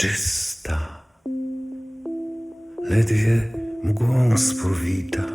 czysta, ledwie mgłą spowita.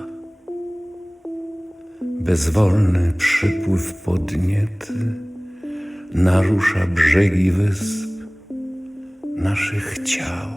Bezwolny przypływ podniety narusza brzegi wysp naszych ciał.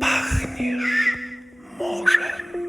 Pachniesz morzem.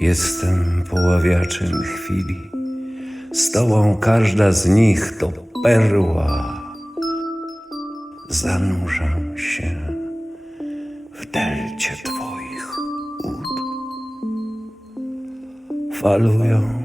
Jestem poławiaczem chwili. Z tobą każda z nich to perła. Zanurzam się w delcie twoich ud. Falują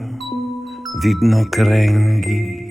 widnokręgi.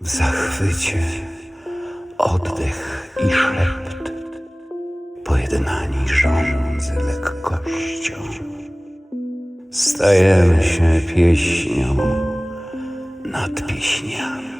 W zachwycie oddech i szept. Pojednani rządzy lekkością. Stajemy się pieśnią nad pieśniami.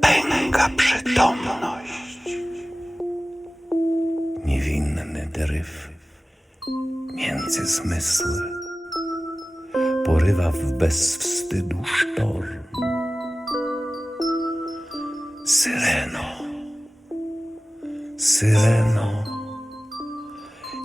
Pęka przytomność. Niewinny dryf między zmysły porywa w bezwstydu sztorm. Syreno, syreno,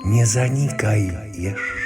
nie zanikaj jeszcze.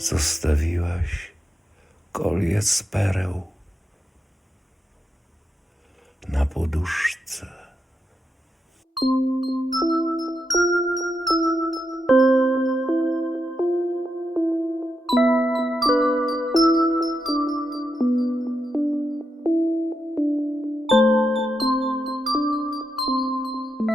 Zostawiłaś kolię z pereł na poduszce.